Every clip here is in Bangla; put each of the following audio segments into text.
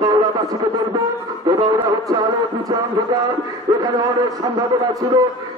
ধোবাউড়াবাসীকে বলব ধোবাউড়া হচ্ছে আলো পিছে অন্ধকার। এখানে অনেক সম্ভাবনা ছিল।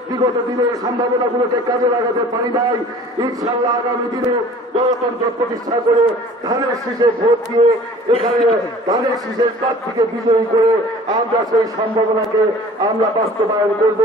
বিগত দিনে এই সম্ভাবনাগুলোকে কাজে লাগাতে পারি নাই। ইনশাল্লাহ আগামী দিনে গণতন্ত্র প্রতিষ্ঠা করে ধানের শীষে ভোট দিয়ে এখানে ধানের শীষের প্রার্থীকে বিজয়ী করে আমরা সেই সম্ভাবনাকে আমরা বাস্তবায়ন করব।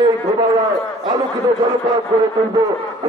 এই ধোবাউড়ায় আলোকিত জনপদ করে তুলব।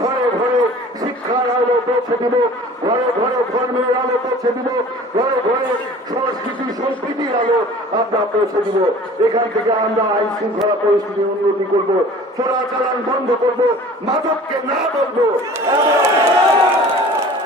ঘরে ঘরে শিক্ষার আলো পৌঁছে দিব। ঘরে ঘরে ধর্মের আলো পৌঁছে দিব। ঘরে ঘরে সংস্কৃতি, সংস্কৃতির আলো আমরা পৌঁছে দিব। এখান থেকে আমরা আইন শৃঙ্খলা পরিস্থিতির উন্নতি করব চোরাচালান বন্ধ করব, মাদককে না বলব।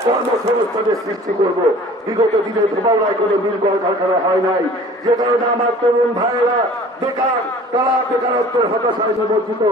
কর্মসংস্থানের সৃষ্টি করব। বিগত দিনে ধোবাউড়ায় কোনো মিল কলকারখানা হয় নাই। যে কারণে আমার তরুণ ভাইয়েরা বেকার তারা নিমজ্জিত,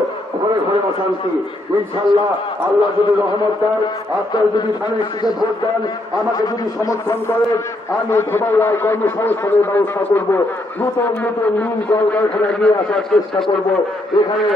ঘরে ঘরে অশান্তি। ইনশাল্লাহ আল্লাহ যদি রহমত দেন যদি ধানের ভোট দেন, আমাকে যদি সমর্থন করেন, আমি ধোবাউড়ায় কর্মসংস্থানের ব্যবস্থা করব। নতুন নতুন মিল কলকারখানা নিয়ে আসার চেষ্টা করব। এখানে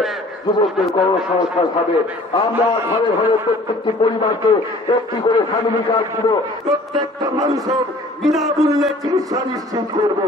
যুবকদের কর্মসংস্থান হবে। আমরা ঘরে ঘরে প্রত্যেকটি পরিবারকে একটি করে ফ্যামিলি কার্ড দিব। প্রত্যেকটা মানুষের বিনামূল্যে চিকিৎসা নিশ্চিত করব।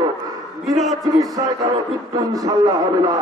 বিনা চিকিৎসায় কারও মৃত্যু ইনশাল্লাহ হবে না।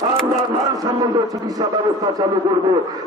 আমরা মান সম্বন্ধ চিকিৎসা ব্যবস্থা চালু করব।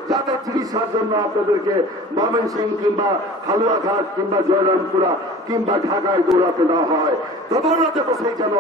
যাতে চিকিৎসার জন্য আপনাদেরকে ময়মনসিং কিংবা হালুয়াঘাট কিংবা জয়রামপুরা কিংবা ঢাকায় দৌড়াতে না হয়। দৌড়াতে বসেই যেন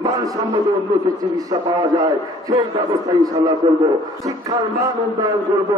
মানসম্মত উন্নতির চিকিৎসা পাওয়া যায়। সেই ব্যবস্থা ইনশাল্লাহ করব। শিক্ষার মান উন্নয়ন করব।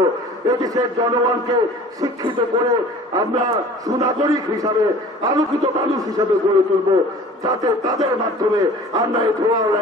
এদেশের জনগণকে শিক্ষিত করে আমরা সুনাগরিক হিসাবে, আলোকিত মানুষ হিসাবে গড়ে তুলব। যাতে তাদের মাধ্যমে আমরা এই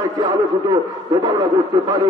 একটি আলোকিত ধোবাউড়া করতে পারি।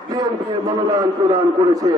বিএনপির মনোনয়ন প্রদান করেছে।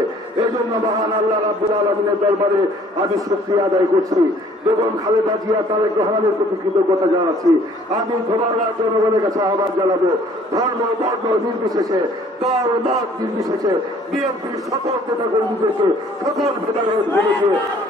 এই জন্য মহান আল্লাহ রাব্বুল আলমিনের দরবারে আমি শুক্রিয়া আদায় করছি। বেগম খালেদা জিয়া, তারেক রহমানের প্রতি কৃতজ্ঞতা জানাচ্ছি। আমি ধোবাড়ার জনগণের কাছে আহ্বান জানাব। ধর্ম বর্ণ নির্বিশেষে, দল মত নির্বিশেষে বিএনপির সকল নেতা কর্মীদেরকে সকল ভেদাভেদ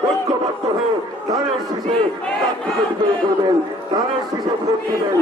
ঐক্যবদ্ধ হয়ে ধানের শীষে তার থেকে বিজয়ী করবেন। ধানের শীষে ভোট দিবেন।